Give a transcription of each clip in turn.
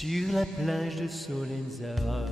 Sur la plage de Solenzara,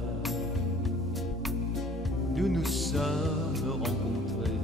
nous nous sommes rencontrés.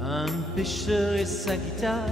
Un pêcheur et sa guitare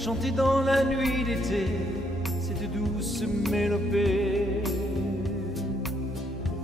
chantaient dans la nuit d'été cette douce mélopée.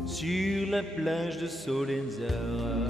Sur la plage de Solenzara,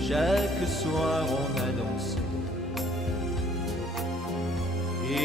chaque soir on a dansé.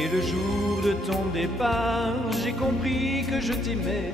Et le jour de ton départ, j'ai compris que je t'aimais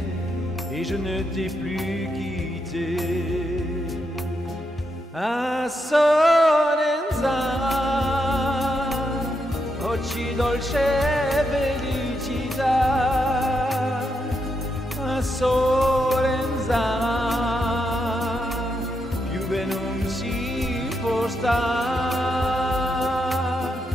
et je ne t'ai plus quitté. A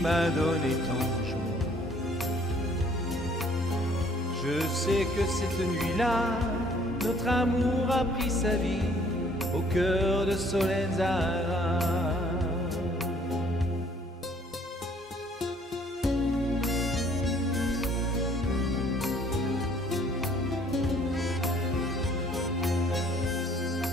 m'a donné tant joie. Je sais que cette nuit-là, notre amour a pris sa vie au cœur de Solenzara.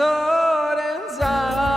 À Solenzara,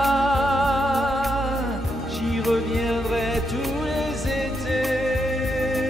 j'y reviendrai tous les étés.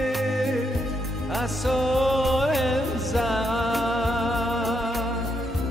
À Solenzara,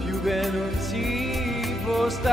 più non si può stare.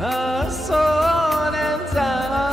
A Solenzara,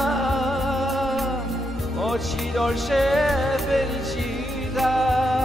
occhi dolce felicità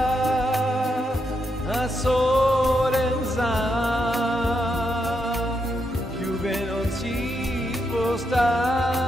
love.